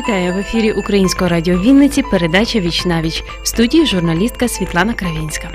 Вітаю в ефірі Українського радіо Вінниці. Передача Віч на віч в студії журналістка Світлана Кравінська.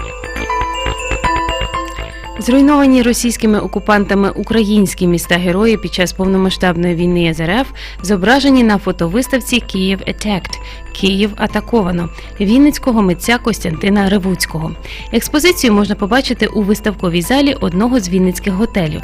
Зруйновані російськими окупантами українські міста герої під час повномасштабної війни з РФ зображені на фотовиставці Київ Attacked Київ атаковано вінницького митця Костянтина Ревуцького. Експозицію можна побачити у виставковій залі одного з вінницьких готелів.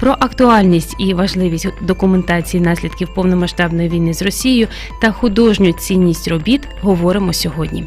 Про актуальність і важливість документації наслідків повномасштабної війни з Росією та художню цінність робіт говоримо сьогодні.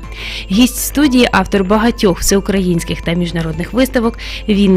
Гість студії, автор багатьох всеукраїнських та міжнародних виставок,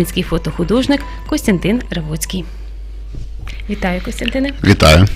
вінницький фотохудожник Костянтин Ревуцький. Вітаю, Костянтине. Вітаю.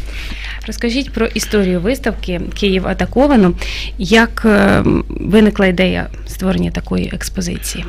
Розкажіть про історію виставки Київ атаковано. Як е, виникла ідея створення такої експозиції?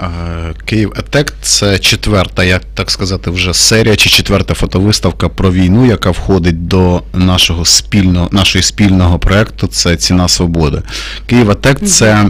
Е, Київ Етек це четверта, як так сказати, вже серія чи четверта фотовиставка про війну, яка входить до нашого спільного нашої спільного проекту. Це ціна свободи. Київ Етек це,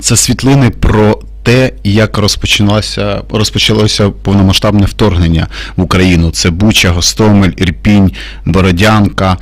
це світлини про. Те, як розпочалося розпочалося повномасштабне вторгнення в Україну, це Буча, Гостомель, Ірпінь, Бородянка,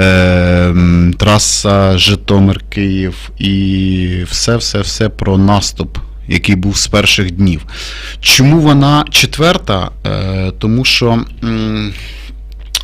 е, траса Житомир, Київ і все, все, все про наступ, який був з перших днів. Чому вона четверта? Е, тому що.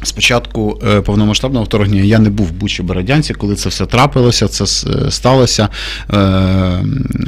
Спочатку е, повномасштабного вторгнення я не був в Бучі Бородянці, коли це все трапилося, це е, сталося. Е,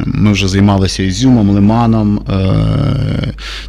Ми вже займалися Ізюмом, Лиманом,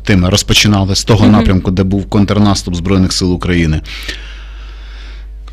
тими розпочинали з того напрямку, де був контрнаступ Збройних сил України.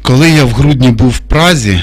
Коли я в грудні був в Празі,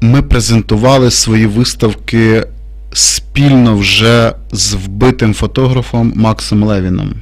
ми презентували свої виставки спільно вже з вбитим фотографом Максом Левіном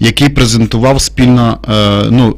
який презентував спільно, е, ну.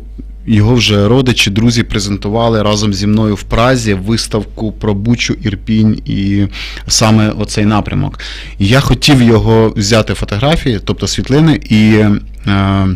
Його вже родичі, друзі презентували разом зі мною в Празі виставку про Бучу, Ірпінь і саме оцей напрямок. Я хотів його взяти фотографії, тобто світлини, і е,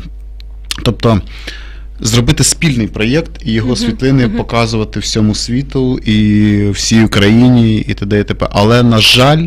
тобто зробити спільний проєкт і його Мгм, світлини мгм. показувати всьому світу і всій Україні, і т.д. і т.п. Але, на жаль,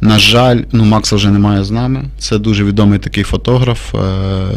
на жаль, ну Макса вже немає з нами. Це дуже відомий такий фотограф, е,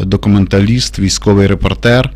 документаліст, військовий репортер,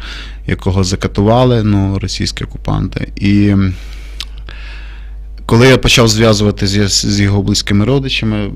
якого закатували ну, російські окупанти. І коли я почав зв'язуватися з, з його близькими родичами, е,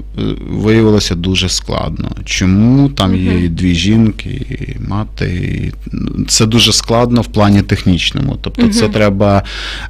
виявилося дуже складно. Чому там є і дві жінки, і мати. І... ну, Це дуже складно в плані технічному. Тобто, це треба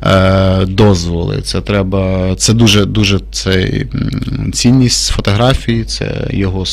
е, дозволи, це треба. Це дуже дуже це цінність фотографії, це його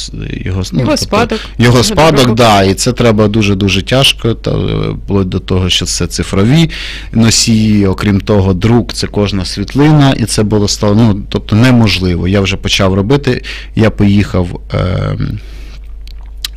його, ну, Його тобто, спадок. його спадок, да, і це треба дуже дуже тяжко, та е, вплоть до того, що це цифрові носії, окрім того, друк, це кожна світлина, і це було стало, ну, тобто неможливо. Я вже почав робити. Я поїхав. Е,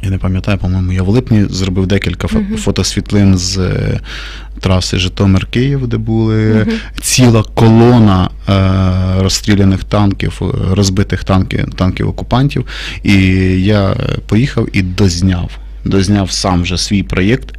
я не пам'ятаю, по-моєму, я в липні зробив декілька Мгм. фотосвітлин з е, траси Житомир-Київ, де були Мгм. ціла колона е, розстріляних танків, е, розбитих танків, танків окупантів. І я е, поїхав і дозняв. Дозняв сам вже свій проєкт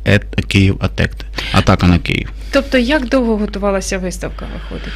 Київ Атект. Атака на Київ. Тобто, як довго готувалася виставка, виходить?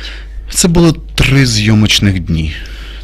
Це було три зйомочних дні.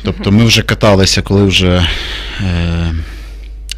Тобто ми вже каталися, коли вже. Е,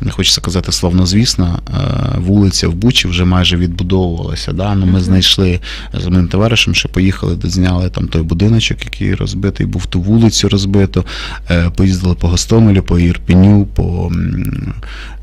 не хочеться казати словнозвісно, е, вулиця в Бучі вже майже відбудовувалася. Да? Ну, ми знайшли з моїм товаришем, що поїхали, де зняли там той будиночок, який розбитий, був ту вулицю розбиту. Е, поїздили по Гостомелю, по Ірпіню, по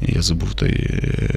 я забув той е,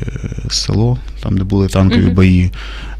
село, там, де були танкові бої.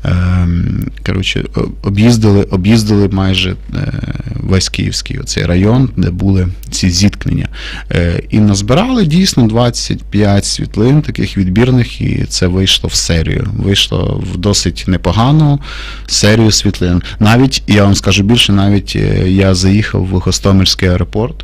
Ем, Коротше, об'їздили, об'їздили майже е, весь Київський оцей район, де були ці зіткнення. Е, І назбирали дійсно 25 світлин, таких відбірних, і це вийшло в серію. Вийшло в досить непогану серію світлин. Навіть, я вам скажу більше, навіть е, я заїхав в Гостомельський аеропорт.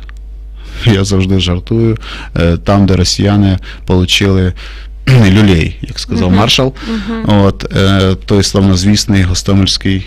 Я завжди жартую. Там, де росіяни отримали люлей, як сказав Мгм. маршал. Угу. От, е, той славнозвісний Гостомельський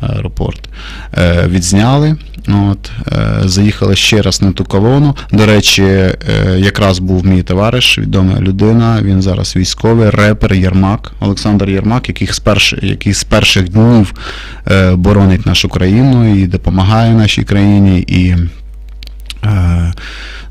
аеропорт. Е, відзняли. От, е, заїхали ще раз на ту колону. До речі, е, якраз був мій товариш, відома людина. Він зараз військовий, репер Єрмак, Олександр Єрмак, який з, перш, який з перших днів е, боронить нашу країну і допомагає нашій країні. І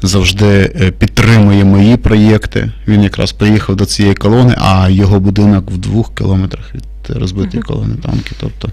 завжди е, підтримує мої проєкти. Він якраз приїхав до цієї колони, а його будинок в двох кілометрах від розбитої колони танки. Тобто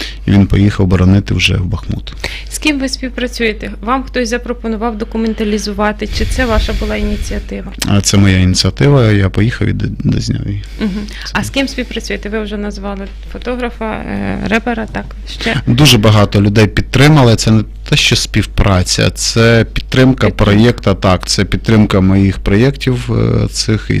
він поїхав боронити вже в Бахмут. З ким ви співпрацюєте? Вам хтось запропонував документалізувати, чи це ваша була ініціатива? А це моя ініціатива. Я поїхав і дозняв її. Угу. А з ким співпрацюєте? Ви вже назвали фотографа, е, репера, так? Ще Дуже багато людей підтримали. Це не те, що співпраця, це підтримка Підтримка. проєкта. Так, це підтримка моїх проєктів е, цих і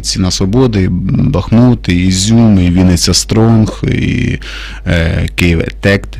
Ціна Свободи, і Бахмут, і Ізюм, і Вінниця Стронг, і е, Київ Етект.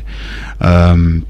Ем,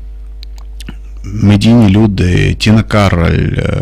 Медійні люди, Тіна Кароль, е,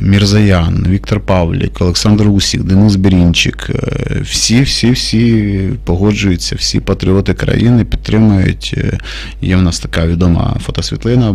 Мірзаян, Віктор Павлік, Олександр Усік, Денис Берінчик. е, Всі, всі, всі погоджуються, всі патріоти країни підтримують. Е, Є в нас така відома фотосвітлина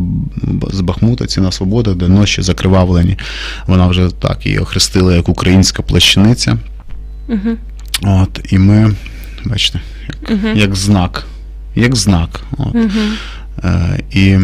з Бахмута, Ціна Свобода, де ночі закривавлені. Вона вже так її охрестили як українська плащаниця. угу. От, і ми, бачите, Угу. як знак. Як знак. От. Угу. Е, І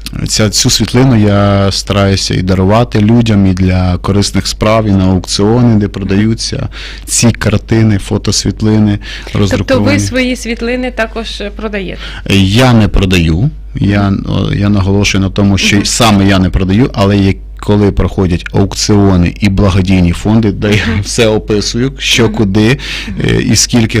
ця, цю світлину я стараюся і дарувати людям і для корисних справ, і на аукціони, де продаються ці картини, фотосвітлини, Тобто роздруковані. ви свої світлини також продаєте? Я не продаю. Я, я наголошую на тому, що саме я не продаю, але як коли проходять аукціони і благодійні фонди, де я все описую, що куди е, і скільки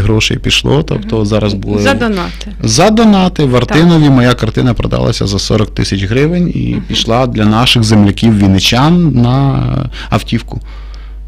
грошей пішло. Тобто зараз були За донати. за донати в Артинові моя картина продалася за 40 тисяч гривень і пішла для наших земляків вінничан на автівку.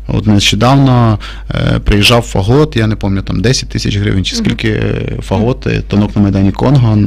От нещодавно е, приїжджав фагот, я не пам'ятаю, там 10 тисяч гривень чи скільки е, фагот, е, тонок на Майдані Конго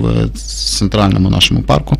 в центральному нашому парку.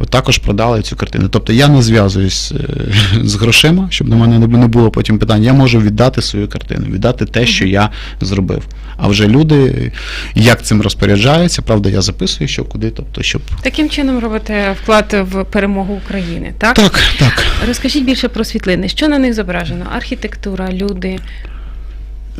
От також продали цю картину. Тобто я не зв'язуюсь е, з грошима, щоб на мене не було потім питань. Я можу віддати свою картину, віддати те, що я зробив. А вже люди, як цим розпоряджаються, правда, я записую, що куди, тобто, щоб. Таким чином робите вклад в перемогу України, так? Так, так. Розкажіть більше про світлини. Що на них зображено? Архітектура, люди.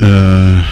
Е,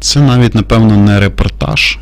Це навіть, напевно, не репортаж.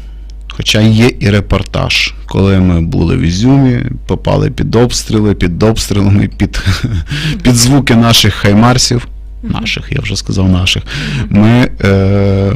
Хоча є і репортаж, коли ми були в Ізюмі, попали під обстріли, під обстрілами, під, під звуки наших хаймарсів. Наших, я вже сказав наших. Ми е,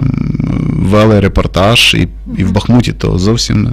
вели репортаж, і, і в Бахмуті то зовсім е,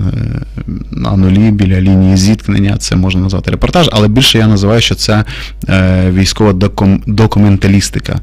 на нулі біля лінії зіткнення. Це можна назвати репортаж, але більше я називаю, що це е, військова докум, документалістика.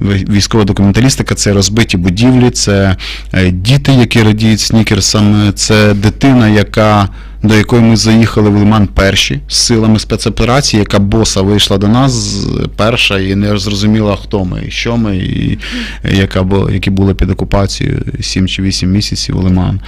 Військова документалістика це розбиті будівлі, це е, діти, які радіють снікерсам, це дитина, яка, до якої ми заїхали в Лиман перші з силами спецоперації, яка боса вийшла до нас перша і не зрозуміла, хто ми, і що ми, і яка які були під окупацією 7 чи 8 місяців у Лиман.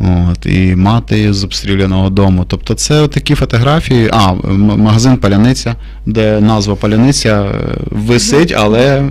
От, і мати з обстріляного дому. Тобто це такі фотографії. А, магазин Паляниця, де назва Паляниця е, висить, але,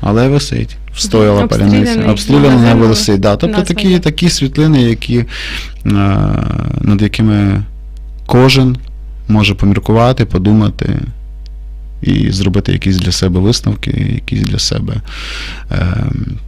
але висить. Встояла паляниця. Обстріляна висить. Да. Тобто такі, такі світлини, які, е, над якими кожен може поміркувати, подумати. І зробити якісь для себе висновки, якісь для себе ем,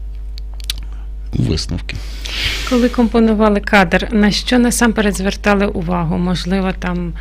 висновки. Коли компонували кадр, на що насамперед звертали увагу? Можливо, там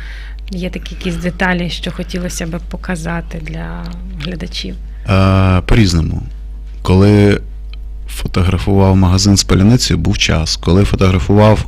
є такі якісь деталі, що хотілося б показати для глядачів. Е, по-різному. Коли фотографував магазин з паляницею, був час. Коли фотографував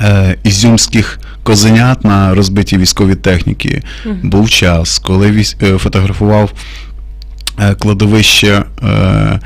е, ізюмських козенят на розбитій військовій техніці, Мгм. був час. Коли віс- е, фотографував е, кладовище е,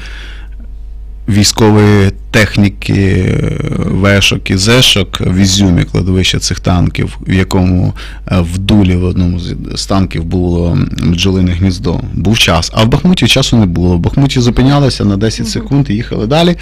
військової техніки, е, вешок і зешок в Ізюмі, кладовище цих танків, в якому е, в дулі в одному з танків було бджолине гніздо. Був час. А в Бахмуті часу не було. В Бахмуті зупинялися на 10 секунд і їхали далі.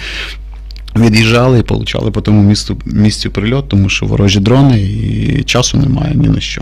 Від'їжджали і получали по тому місту, місцю прильот, тому що ворожі дрони і часу немає ні на що.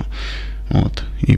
От. І,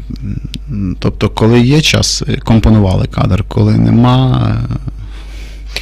тобто, коли є час, е, компонували кадр, коли нема.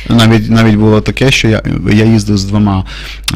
Е, Навіть, навіть було таке, що я, я їздив з двома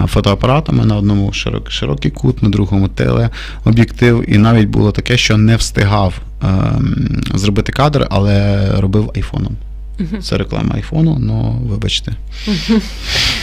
фотоапаратами на одному широк, широкий кут, на другому телеоб'єктив, і навіть було таке, що не встигав ем, зробити кадр, але робив айфоном. Це реклама айфону, ну вибачте.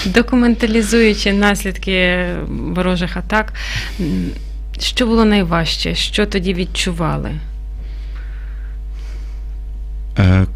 Документалізуючи наслідки ворожих атак, що було найважче? Що тоді відчували?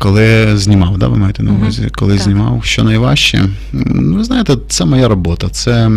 Коли знімав, да, ви маєте на увазі? Коли так. знімав, що найважче? М, Ви знаєте, це моя робота. Це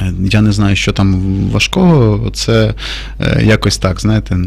е, я не знаю, що там важкого. Це е, якось так, знаєте.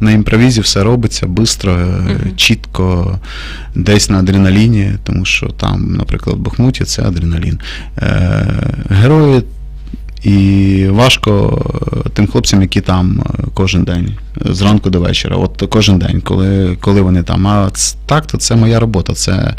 На імпровізі все робиться швидко, Мгм. чітко, десь на адреналіні, тому що там, наприклад, в Бахмуті це адреналін. Е, Герої і важко е, тим хлопцям, які там е, кожен день, е, зранку до вечора. От кожен день, коли, коли вони там. А так, то це моя робота. Це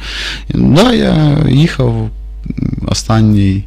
да, я їхав. Останній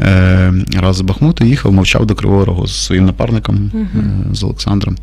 е, раз з Бахмуту їхав, мовчав до Кривого Рогу з своїм напарником Мгм. е, з Олександром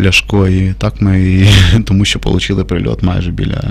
Ляшко. І так ми і, тому що отримали прильот майже біля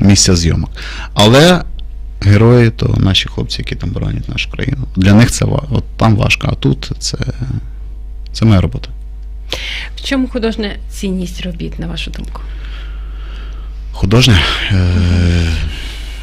місця зйомок. Але герої то наші хлопці, які там боронять нашу країну. Для них це от там важко, а тут це, це моя робота. В чому художня цінність робіт, на вашу думку? Художня. Е,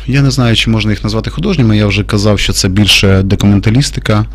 я не знаю, чи можна їх назвати художніми. Я вже казав, що це більше документалістика.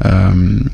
Ем,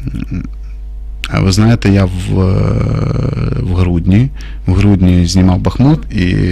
а ви знаєте, я в, е, в грудні, в грудні знімав Бахмут і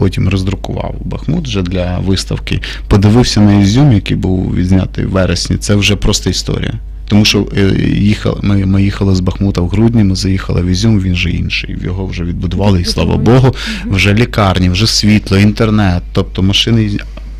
потім роздрукував Бахмут вже для виставки. Подивився на Ізюм, який був відзнятий в вересні. Це вже просто історія. Тому що е, їхали, ми, ми їхали з Бахмута в грудні, ми заїхали в Ізюм, він же інший. Його вже відбудували, і слава Богу, вже лікарні, вже світло, інтернет. Тобто машини,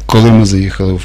коли ми заїхали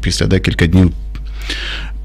після декілька днів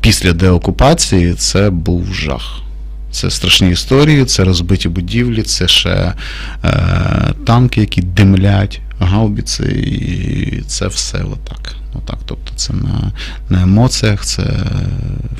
після деокупації, це був жах. Це страшні історії, це розбиті будівлі, це ще е, танки, які димлять, гаубіці, і це все отак. отак. Тобто це на, на емоціях, це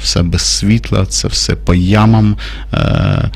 все без світла, це все по ямам. Е,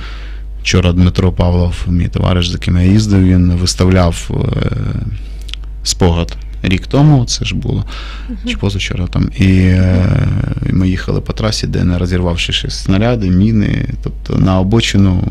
Вчора Дмитро Павлов, мій товариш, з яким я їздив, він виставляв е, спогад рік тому, це ж було, чи позавчора там. І, е, ми їхали по трасі, де не розірвавши ще снаряди, міни. Тобто на обочину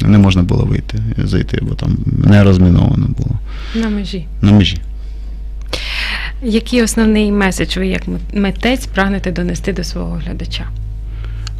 не можна було вийти, зайти, бо там не розміновано було. На межі. На межі. Який основний меседж ви як митець прагнете донести до свого глядача?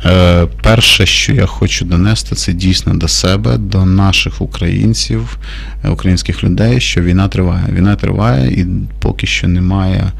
Е, перше, що я хочу донести, це дійсно до себе, до наших українців, е, українських людей, що війна триває. Війна триває і поки що немає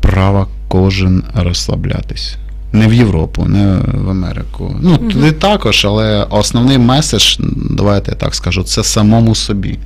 права кожен розслаблятись. Не в Європу, не в Америку. Ну, туди також, але основний меседж, давайте я так скажу, це самому собі.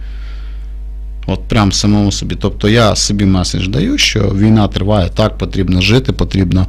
От прям самому собі. Тобто я собі меседж даю, що війна триває, так потрібно жити, потрібно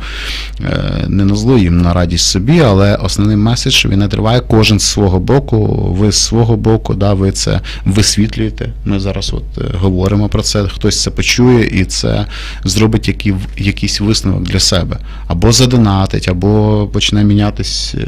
е, не на зло їм на радість собі, але основний меседж, що війна триває, кожен з свого боку, ви з свого боку, да, ви це висвітлюєте. Ми зараз от е, говоримо про це, хтось це почує і це зробить які, якийсь висновок для себе. Або задонатить, або почне мінятись е,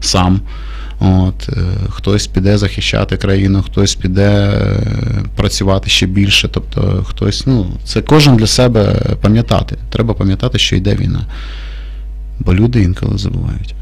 сам. От, е, хтось піде захищати країну, хтось піде е, працювати ще більше. Тобто хтось, ну, це кожен для себе пам'ятати. Треба пам'ятати, що йде війна. Бо люди інколи забувають.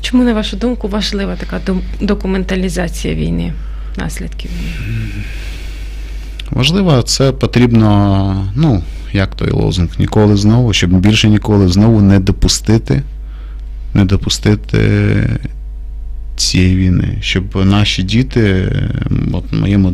Чому, на вашу думку, важлива така документалізація війни, наслідків війни? Важливо, це потрібно, ну, як той лозунг, ніколи знову, щоб більше ніколи знову не допустити, не допустити цієї війни, щоб наші діти, от моєму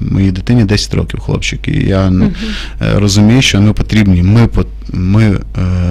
моїй дитині 10 років, хлопчик, і я ну, е, розумію, що ми потрібні. Ми, ми е,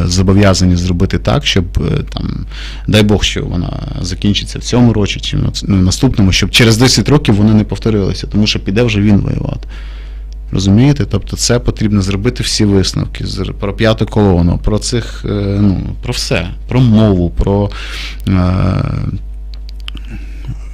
зобов'язані зробити так, щоб е, там, дай Бог, що вона закінчиться в цьому році чи в ну, наступному, щоб через 10 років вони не повторилися, тому що піде вже він воювати. Розумієте? Тобто це потрібно зробити всі висновки про п'яту колону, про цих, ну, про все, про мову, про.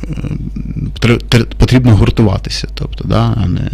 Е, е, тр- тр- потрібно гуртуватися, тобто, да, а не.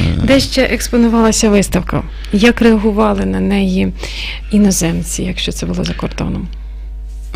е, Де ще експонувалася виставка? Як реагували на неї іноземці, якщо це було за кордоном?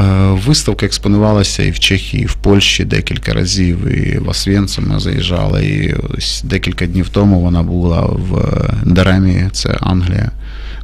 Е, Виставка експонувалася і в Чехії, і в Польщі декілька разів, і в Освєнцим ми заїжджали. І ось декілька днів тому вона була в Даремі, це Англія,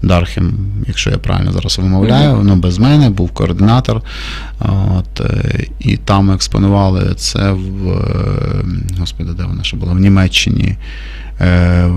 Дархем, якщо я правильно зараз вимовляю. Мгм. Ну, без мене був координатор. От, е, і там експонували це в е, господи, де вона ще була? В Німеччині. Е,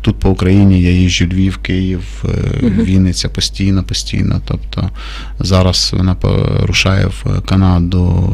Тут по Україні я їжджу Львів, Київ, Вінниця постійно, постійно. Тобто зараз вона порушає в Канаду,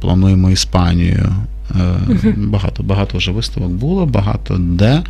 плануємо Іспанію. Багато, багато вже виставок було, багато де.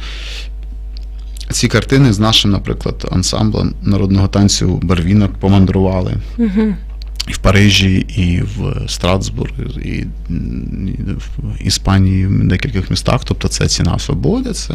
Ці картини з нашим, наприклад, ансамблем народного танцю Барвінок помандрували Угу. і в Парижі, і в Страсбург, і в Іспанії, в декількох містах. Тобто це ціна свободи. Це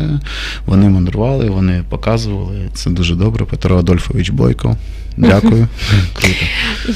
вони мандрували, вони показували. Це дуже добре. Петро Адольфович Бойко. Дякую. Круто.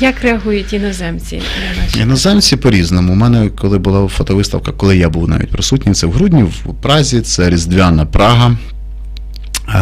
Як реагують іноземці? Іноземці по-різному. У мене, коли була фотовиставка, коли я був навіть присутній, це в грудні в Празі, це Різдвяна Прага. Е,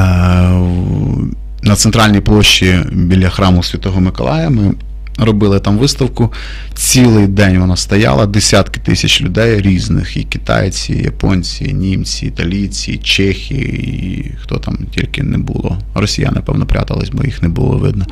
На центральній площі біля храму Святого Миколая ми робили там виставку. Цілий день вона стояла, десятки тисяч людей різних, і китайці, і японці, і німці, італійці, і чехи, і хто там тільки не було. Росіяни, певно, прятались, бо їх не було видно.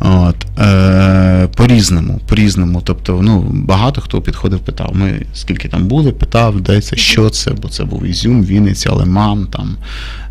От, е, по-різному, по-різному. Тобто, ну, багато хто підходив, питав. Ми скільки там були, питав, де це, що це, бо це був Ізюм, Вінниця, Лиман, там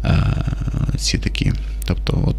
е, ці такі. Тобто, от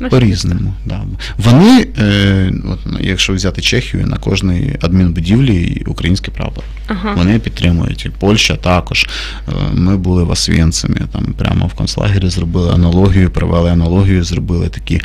Ну, е, по-різному. Да. Вони, е, от, ну, якщо взяти Чехію, на кожній адмінбудівлі український прапор. Ага. Вони підтримують. І Польща також. Е, Ми були в Освєнцемі, там прямо в концлагері зробили аналогію, провели аналогію, зробили такі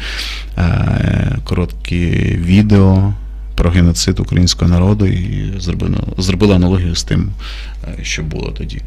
е, короткі відео про геноцид українського народу і зробили, зробили аналогію з тим, е, що було тоді.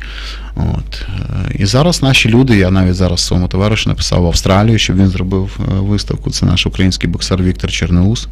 От. Е, І зараз наші люди, я навіть зараз своєму товаришу написав в Австралію, щоб він зробив е, виставку. Це наш український боксер Віктор Черноус.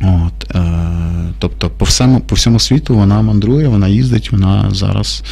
От, е, тобто по всьому, по всьому світу вона мандрує, вона їздить, вона зараз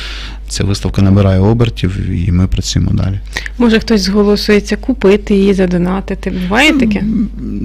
ця виставка набирає обертів, і ми працюємо далі. Може хтось зголосується купити її, задонатити. Буває таке?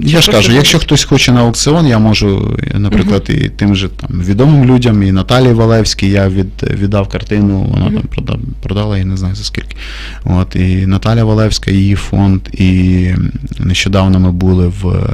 Я ж кажу, якщо хтось хоче на аукціон, я можу, наприклад, і тим же там відомим людям, і Наталії Валевській я від, віддав картину, вона там продав, продала, я не знаю за скільки. От, і Наталя Валевська, її фонд, і нещодавно ми були в.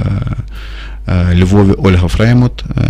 Е, Львові Ольга Фреймут е,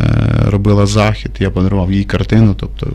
робила захід, я подарував їй картину, тобто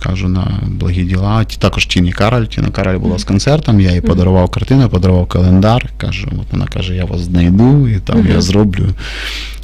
кажу на благі діла. Також Тіні Кароль. Тіна Кароль була з концертом, я їй подарував картину, подарував календар. Кажу, от вона каже, я вас знайду, і там я зроблю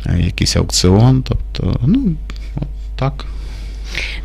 е, якийсь аукціон. Тобто, ну, от так.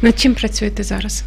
Над чим працюєте зараз?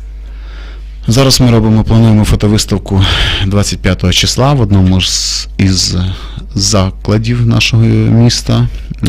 Зараз ми робимо, плануємо фотовиставку 25 числа в одному з із закладів нашого міста. Е,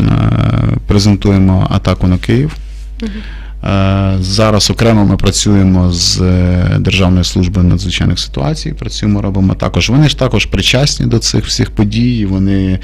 Презентуємо атаку на Київ. Е, Зараз окремо ми працюємо з е, Державною службою надзвичайних ситуацій. Працюємо, робимо також. Вони ж також причасні до цих всіх подій. Вони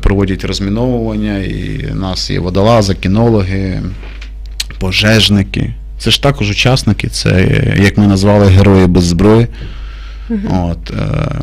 проводять розміновування, і в нас є водолази, кінологи, пожежники. Це ж також учасники, це як ми назвали герої без зброї. От, е,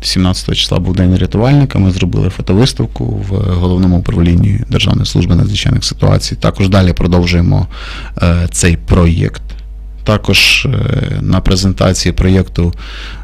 17 числа був день рятувальника. Ми зробили фотовиставку в головному управлінні Державної служби надзвичайних ситуацій. Також далі продовжуємо е, цей проєкт. Також е, на презентації проєкту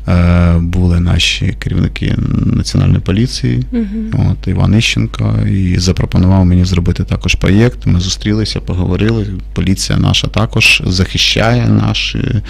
е, були наші керівники національної поліції. Угу. От Іван Іщенко і запропонував мені зробити також проєкт. Ми зустрілися, поговорили. Поліція наша також захищає наші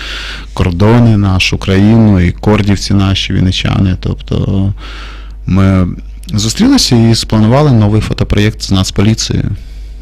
кордони, нашу країну і кордівці наші вінничани. Тобто ми зустрілися і спланували новий фотопроєкт з Нацполіцією.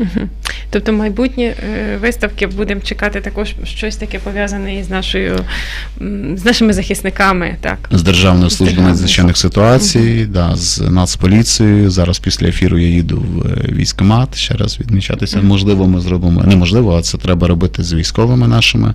Угу. Тобто майбутні е, виставки будемо чекати також щось таке пов'язане із нашою з нашими захисниками, так? З Державної З служби надзвичайних ситуацій, да, з Нацполіцією. Зараз після ефіру я їду в е, військкомат ще раз відмічатися. Мгм. Можливо, ми зробимо неможливо, а це треба робити з військовими нашими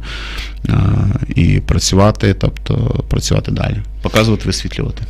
і працювати, тобто працювати далі, показувати, висвітлювати.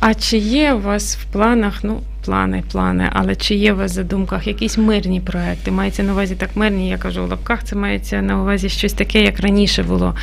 А чи є у вас в планах, ну, плани, плани, але чи є у вас в задумках якісь мирні проекти? Мається на увазі так мирні, я кажу в лапках, це мається на увазі щось таке, як раніше було.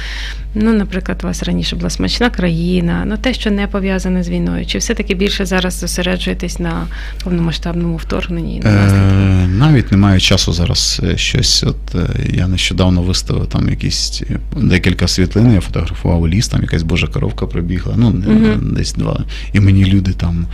Ну, наприклад, у вас раніше була смачна країна, ну те, що не пов'язане з війною. Чи все-таки більше зараз зосереджуєтесь на повномасштабному вторгненні? на? Е, навіть немає часу зараз е, щось. От е, я нещодавно виставив там якісь е, декілька світлин, я фотографував ліс, там якась божа коровка пробігла. Ну, Мгм. десь два. І мені люди там,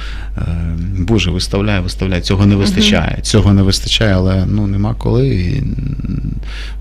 Боже, виставляй, виставляй, цього не вистачає. Цього не вистачає, але ну нема коли. І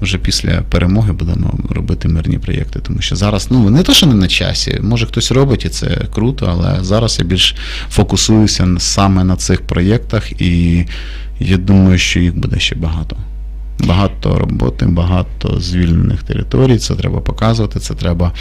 вже після перемоги будемо робити мирні проєкти. Тому що зараз, ну не те, що не на часі, може хтось робить, і це круто, але зараз я більш фокусуюся саме на цих проєктах, і я думаю, що їх буде ще багато. Багато роботи, багато звільнених територій. Це треба показувати, це треба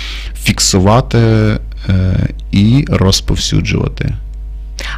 фіксувати е, і розповсюджувати.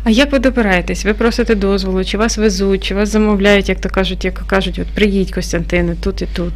А як ви добираєтесь? Ви просите дозволу, чи вас везуть, чи вас замовляють, як то кажуть, як кажуть, от приїдь Костянтине, тут і тут.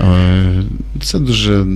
Е, Це дуже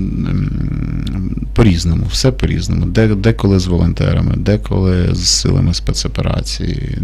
по-різному, все по-різному. Де, деколи з волонтерами, деколи з силами спецоперації.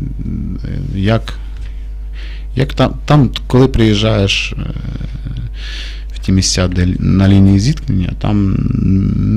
Як, як там, там, коли приїжджаєш е, ті місця, де на лінії зіткнення, там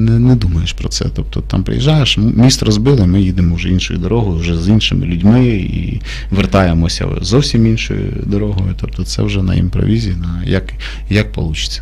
не, не думаєш про це. Тобто там приїжджаєш, міст розбили, ми їдемо вже іншою дорогою, вже з іншими людьми і вертаємося зовсім іншою дорогою. Тобто це вже на імпровізі, на як, як вийде.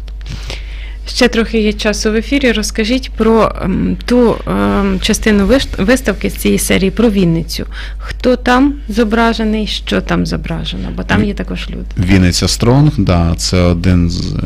Ще трохи є часу в ефірі. Розкажіть про ем, ту ем, частину виставки з цієї серії про Вінницю. Хто там зображений, що там зображено? Бо там є також люди. Вінниця Стронг, да, це один з е,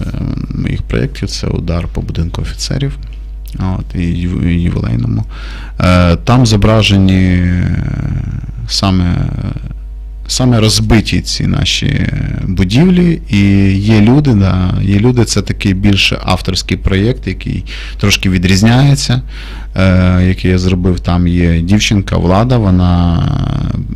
моїх проєктів, це удар по будинку офіцерів. От, і ювілейному. Е, Там зображені е, саме, саме розбиті ці наші будівлі, і є люди, да, є люди, це такий більше авторський проєкт, який трошки відрізняється, е, який я зробив. Там є дівчинка Влада, вона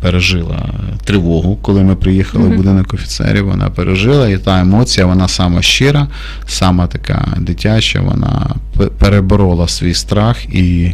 пережила тривогу, коли ми приїхали Мгм. в будинок офіцерів. Вона пережила, і та емоція, вона сама щира, сама така дитяча, вона переборола свій страх і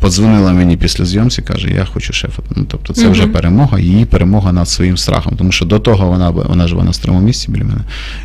подзвонила мені після зйомці, каже, я хочу шефа. Ну, тобто це вже перемога, її перемога над своїм страхом. Тому що до того вона, вона живе на старому місці біля мене,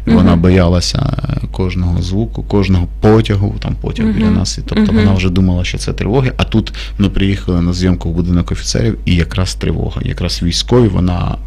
і вона боялася кожного звуку, кожного потягу, там потяг біля нас. І тобто вона вже думала, що це тривоги. А тут ми приїхали на зйомку в будинок офіцерів, і якраз тривога, якраз військові, вона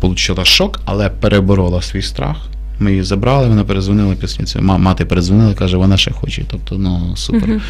отримала шок, але переборола свій страх. Ми її забрали, вона перезвонила після цього. Ма- Мати перезвонила, каже, вона ще хоче. Тобто, ну супер.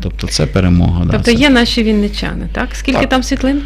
Тобто це перемога. да, є це- наші вінничани, так? Скільки Так. там світлин?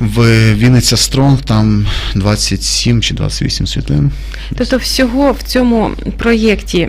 В Вінниця Стронг там 27 чи 28 світлин. Тобто всього в цьому проєкті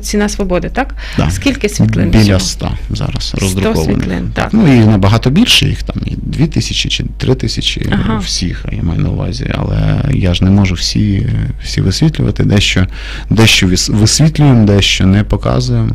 Ціна свободи, так? Да. Скільки світлин? Біля всього? 100 зараз 100 роздрукованих. світлин, так. Ну і набагато більше їх там і 2 тисячі чи 3 тисячі Ага. всіх, я маю на увазі. Але я ж не можу всі, всі висвітлювати. Дещо, дещо висвітлюємо, дещо не показуємо.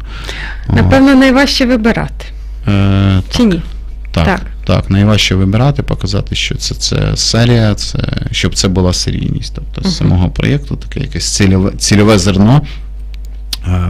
Напевно, найважче вибирати. е, Чи ні? так, так. Так. найважче вибирати, показати, що це, це серія, це, щоб це була серійність. Тобто з самого проєкту таке якесь цільове, цільове зерно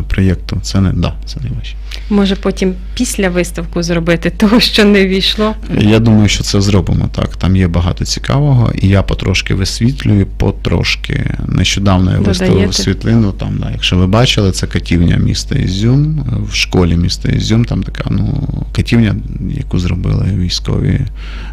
проєкту. Це не да, це найважче. Може потім після виставку зробити того, що не війшло. Я думаю, що це зробимо так. Там є багато цікавого, і я потрошки висвітлюю, потрошки. Нещодавно я виставив світлину. Там, да, якщо ви бачили, це катівня міста Ізюм. В школі міста Ізюм там така ну, катівня, яку зробили військові е,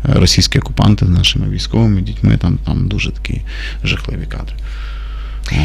російські окупанти з нашими військовими дітьми. Там, там дуже такі жахливі кадри.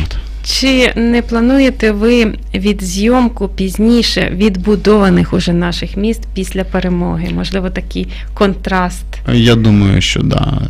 От. Чи не плануєте ви від зйомку пізніше відбудованих уже наших міст після перемоги? Можливо, такий контраст. Я думаю, що да.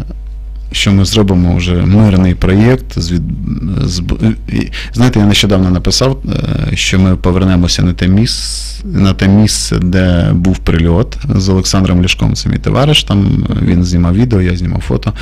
Що ми зробимо вже мирний проєкт знаєте, я нещодавно написав, е, що ми повернемося на те місце, на те місце, де був прильот з Олександром Ляшком. Це мій товариш. Там він знімав відео, я знімав фото.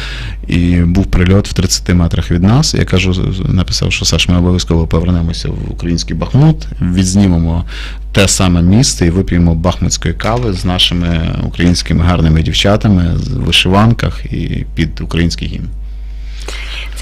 І був прильот в 30 метрах від нас. Я кажу, написав, що Саш, ми обов'язково повернемося в український Бахмут, відзнімемо те саме місце і вип'ємо бахмутської кави з нашими українськими гарними дівчатами в вишиванках і під український гімн.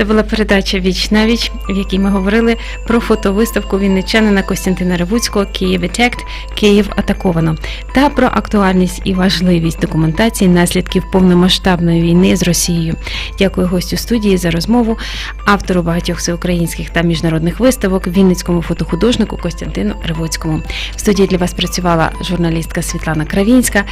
Це була передача Віч на віч, в якій ми говорили про фотовиставку вінничанина Костянтина Ревуцького Київ Етект Київ атаковано та про актуальність і важливість документації наслідків повномасштабної війни з Росією. Дякую гостю студії за розмову, автору багатьох всеукраїнських та міжнародних виставок, вінницькому фотохудожнику Костянтину Ревуцькому. В студії для вас працювала журналістка Світлана Кравінська.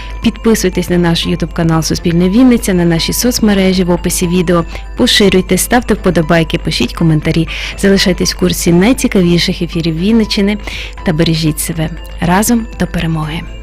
Підписуйтесь на наш Ютуб канал Суспільне Вінниця, на наші соцмережі в описі відео. Поширюйте, ставте вподобайки, пишіть коментарі, залишайтесь в курсі найцікавіших ефірів Вінничини та бережіть себе разом до перемоги.